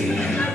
Sexy and I know